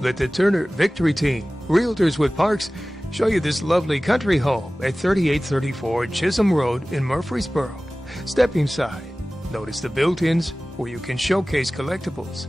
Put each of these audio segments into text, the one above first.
Let the Turner Victory Team, Realtors with Parks, show you this lovely country home at 3834 Chisholm Road in Murfreesboro. Step inside. Notice the built ins where you can showcase collectibles.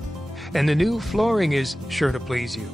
And the new flooring is sure to please you.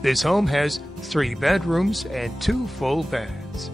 This home has three bedrooms and two full baths.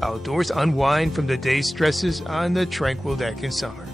Outdoors unwind from the day's stresses on the tranquil deck in summer.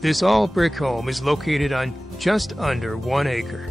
This all brick home is located on just under one acre.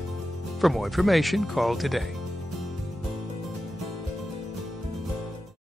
For more information, call today